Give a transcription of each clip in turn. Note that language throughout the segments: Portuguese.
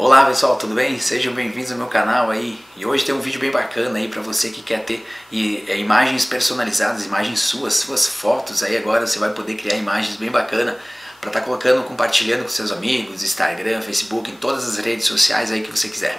Olá pessoal, tudo bem? Sejam bem-vindos ao meu canal aí. E hoje tem um vídeo bem bacana aí para você que quer ter e, é, imagens personalizadas, imagens suas, suas fotos aí agora você vai poder criar imagens bem bacana para estar tá colocando, compartilhando com seus amigos, Instagram, Facebook, em todas as redes sociais aí que você quiser.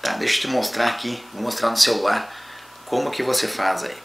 Tá? Deixa eu te mostrar aqui, vou mostrar no celular como que você faz aí.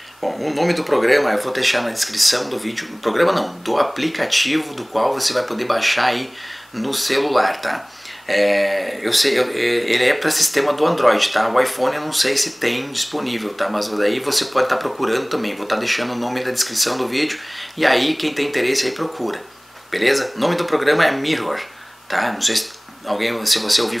Bom, o nome do programa eu vou deixar na descrição do vídeo. Programa não, do aplicativo do qual você vai poder baixar aí no celular, tá? É, eu sei, eu, ele é para sistema do Android, tá? O iPhone eu não sei se tem disponível, tá? Mas daí você pode estar tá procurando também. Vou estar tá deixando o nome na descrição do vídeo e aí quem tem interesse aí procura, beleza? O nome do programa é Mirror, tá? Não sei se alguém, se você ouviu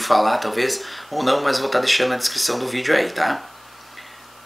falar talvez ou não, mas vou estar tá deixando na descrição do vídeo aí, tá?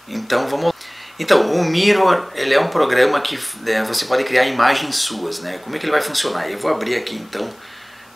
Então vamos. Então o Mirror ele é um programa que né, você pode criar imagens suas, né? Como é que ele vai funcionar? Eu vou abrir aqui então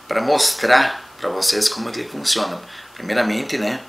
para mostrar para vocês como é que ele funciona. Primeiramente, né,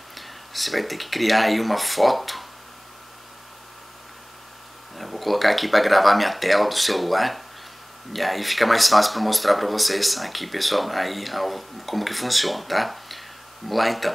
você vai ter que criar aí uma foto. Eu vou colocar aqui para gravar minha tela do celular. E aí fica mais fácil para mostrar para vocês aqui, pessoal, aí como que funciona, tá? Vamos lá então.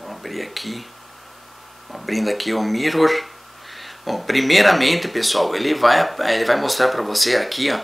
Vamos abrir aqui. Abrindo aqui o mirror. Bom, primeiramente, pessoal, ele vai ele vai mostrar para você aqui, ó,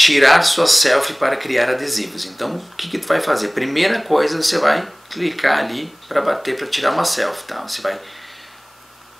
tirar sua selfie para criar adesivos. Então, o que, que tu vai fazer? Primeira coisa, você vai clicar ali para bater para tirar uma selfie, tá? Você vai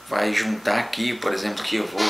vai juntar aqui, por exemplo, que eu vou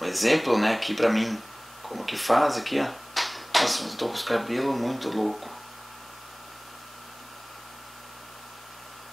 um exemplo, né, aqui para mim, como que faz aqui, ó. Nossa, eu estou com os cabelos muito louco.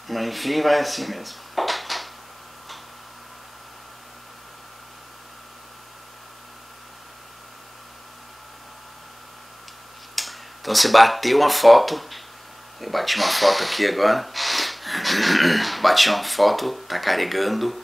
Mas enfim, vai assim mesmo. Então você bateu uma foto, eu bati uma foto aqui agora, bati uma foto, tá carregando.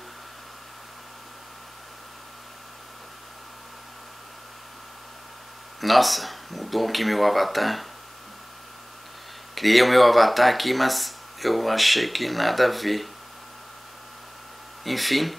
Nossa, mudou aqui meu avatar. Criei o meu avatar aqui, mas eu achei que nada a ver. Enfim,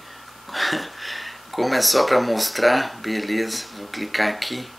como é só para mostrar, beleza, vou clicar aqui.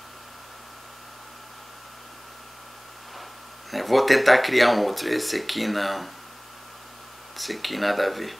Vou tentar criar um outro. Esse aqui não. Esse aqui nada a ver.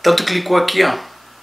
Então clicou aqui, ó.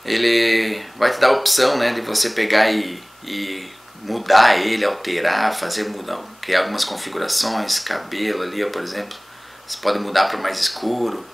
Ele vai te dar a opção, né, de você pegar e, e mudar ele, alterar, fazer mudar, criar algumas configurações, cabelo ali, ó, por exemplo. Você pode mudar para mais escuro,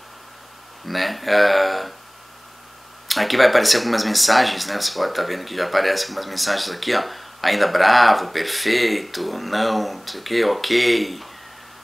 né? Uh, aqui vai aparecer algumas mensagens, né? Você pode estar tá vendo que já aparecem algumas mensagens aqui, ó ainda bravo, perfeito, não, sei o que, ok,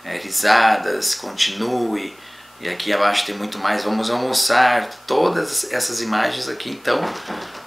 é, risadas, continue. E aqui abaixo tem muito mais, vamos almoçar, todas essas imagens aqui então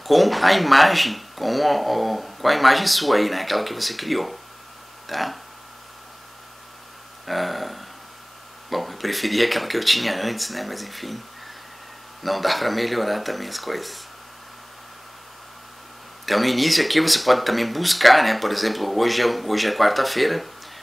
com a imagem, com, o, com a imagem sua aí, né? aquela que você criou. Tá? Ah, bom, eu preferia aquela que eu tinha antes, né? mas enfim, não dá para melhorar também as coisas. Então no início aqui você pode também buscar, né? Por exemplo, hoje é, hoje é quarta-feira,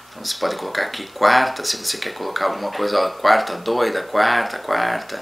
então você pode colocar aqui quarta, se você quer colocar alguma coisa, ó, quarta doida, quarta, quarta.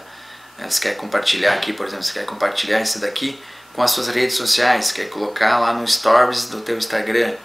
Né? Você quer compartilhar aqui, por exemplo, você quer compartilhar isso daqui com as suas redes sociais, quer colocar lá no Stories do teu Instagram.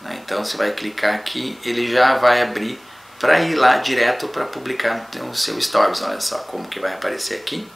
Né? Então você vai clicar aqui, ele já vai abrir para ir lá direto para publicar no seu Stories. Olha só como que vai aparecer aqui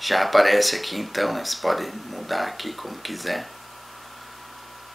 já aparece aqui então, né? Você pode mudar aqui como quiser.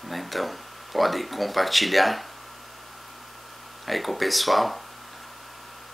Né? Então, pode compartilhar aí com o pessoal,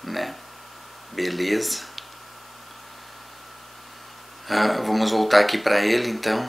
né? Beleza. Ah, vamos voltar aqui para ele então.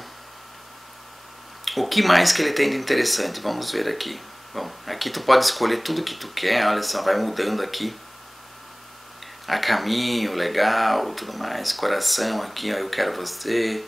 O que mais que ele tem de interessante? Vamos ver aqui. Bom, aqui tu pode escolher tudo que tu quer, olha só, vai mudando aqui a caminho, legal, tudo mais, coração aqui, ó, eu quero você,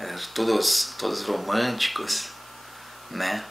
é, todos, todos românticos, né?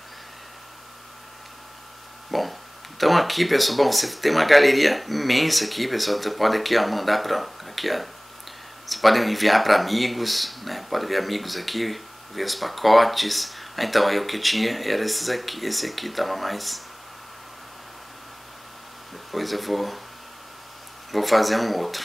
Bom, então aqui, pessoal, bom, você tem uma galeria imensa aqui, pessoal, você pode aqui, ó, mandar para aqui, ó, você pode enviar para amigos, né? Pode ver amigos aqui, ver os pacotes. Ah, então, aí o que tinha era esses aqui, esse aqui tava mais. Depois eu vou vou fazer um outro.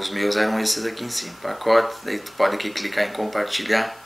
Os meus eram esses aqui em cima, pacote, daí tu pode aqui clicar em compartilhar.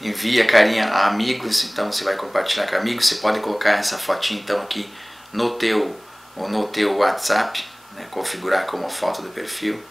envia carinha a amigos, então você vai compartilhar com amigos, você pode colocar essa fotinha então aqui no teu, no teu WhatsApp, né, configurar como foto do perfil.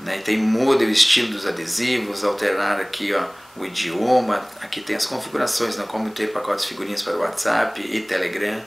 Né, tem muda o estilo dos adesivos, alternar aqui ó, o idioma, aqui tem as configurações, né, como ter pacotes figurinhas para WhatsApp e Telegram,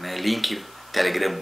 né, link Telegram,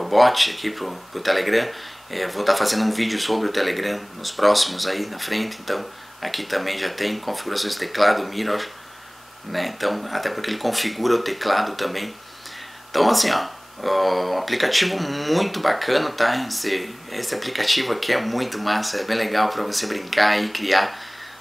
o bot aqui para o Telegram, é, vou estar tá fazendo um vídeo sobre o Telegram nos próximos aí na frente, então aqui também já tem configurações de teclado, mirror, né, então até porque ele configura o teclado também, então assim ó, um aplicativo muito bacana, tá? Esse, esse aplicativo aqui é muito massa, é bem legal para você brincar e criar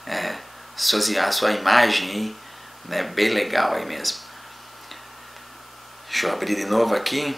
é, suas, a sua imagem né? Bem legal aí mesmo. Deixa eu abrir de novo aqui.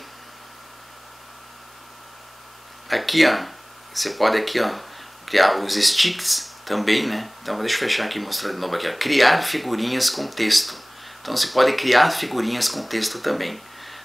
Aqui, ó, você pode aqui, ó, criar os sticks também, né? Então deixa eu fechar aqui e mostrar de novo aqui, ó. Criar figurinhas com texto. Então você pode criar figurinhas com texto também.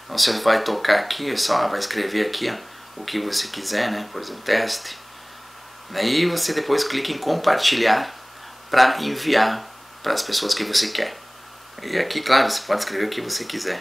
Então você vai tocar aqui, só vai escrever aqui ó, o que você quiser, né? Por exemplo, teste. Aí você depois clica em compartilhar para enviar para as pessoas que você quer. E aqui, claro, você pode escrever o que você quiser.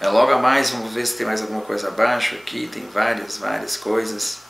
É, logo a mais, vamos ver se tem mais alguma coisa abaixo aqui. Tem várias, várias coisas.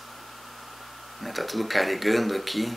Né, tá tudo carregando aqui.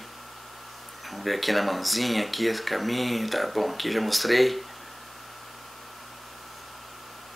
Vamos ver aqui na mãozinha, aqui esse caminho. Tá bom, aqui já mostrei.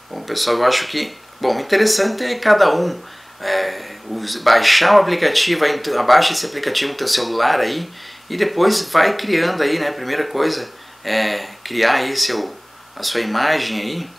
Bom, pessoal, eu acho que, bom, interessante é cada um é, baixar o aplicativo, abaixa esse aplicativo no teu celular aí e depois vai criando aí, né? Primeira coisa é criar aí seu, a sua imagem aí,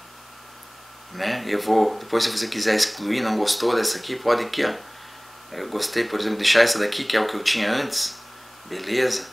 né? Eu vou, depois se você quiser excluir, não gostou dessa aqui, pode aqui, ó. Eu gostei, por exemplo, deixar essa daqui, que é o que eu tinha antes, beleza?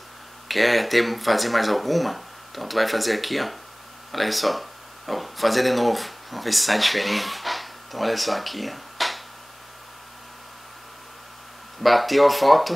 Quer ter, fazer mais alguma? Então tu vai fazer aqui, ó. Olha só, ó, fazer de novo. Vamos ver se sai diferente. Então olha só aqui. Ó. Bateu a foto.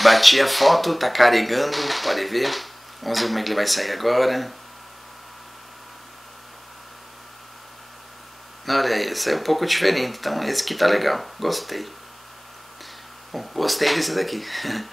Bati a foto, tá carregando, pode ver. Vamos ver como é que ele vai sair agora. Olha esse é um pouco diferente, então esse aqui tá legal, gostei. Bom, gostei desse daqui.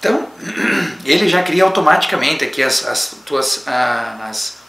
Então, ele já cria automaticamente aqui as, as tuas as,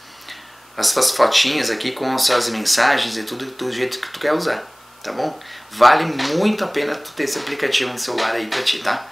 as suas fotinhas aqui com as suas mensagens e tudo do jeito que tu quer usar, tá bom? Vale muito a pena tu ter esse aplicativo no celular aí para ti, tá?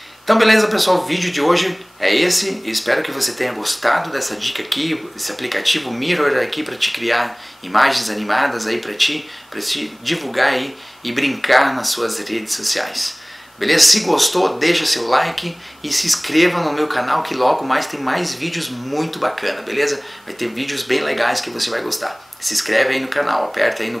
Então beleza pessoal, o vídeo de hoje é esse, espero que você tenha gostado dessa dica aqui, esse aplicativo Mirror aqui para te criar imagens animadas aí para ti, para te divulgar aí e brincar nas suas redes sociais. Beleza? Se gostou, deixa seu like e se inscreva no meu canal que logo mais tem mais vídeos muito bacana, beleza? Vai ter vídeos bem legais que você vai gostar. Se inscreve aí no canal, aperta aí no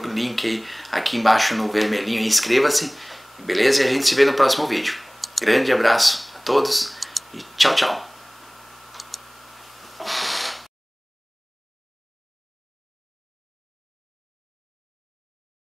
link aí, aqui embaixo no vermelhinho e inscreva-se, beleza? E a gente se vê no próximo vídeo. Grande abraço a todos e tchau, tchau.